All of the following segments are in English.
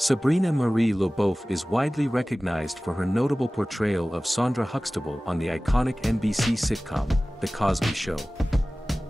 Sabrina Marie Le Beauf is widely recognized for her notable portrayal of Sandra Huxtable on the iconic NBC sitcom, The Cosby Show.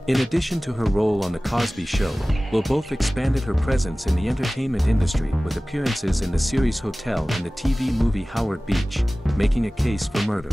In addition to her role on The Cosby Show, Le Beauf expanded her presence in the entertainment industry with appearances in the series Hotel and the TV movie Howard Beach, making a case for murder.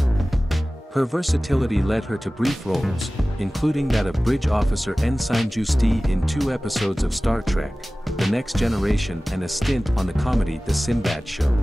Her versatility led her to brief roles, including that of bridge officer Ensign Giusti in two episodes of Star Trek, The Next Generation and a stint on the comedy The Sinbad Show.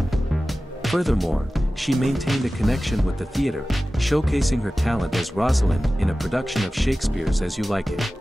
Furthermore, she maintained a connection with the theater, showcasing her talent as Rosalind in a production of Shakespeare's As You Like It.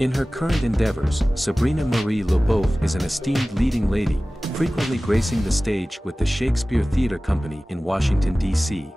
In her current endeavors, Sabrina Marie Le Beauf is an esteemed leading lady, frequently gracing the stage with the Shakespeare Theatre Company in Washington, D.C.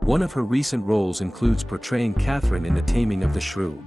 One of her recent roles includes portraying Catherine in The Taming of the Shrew.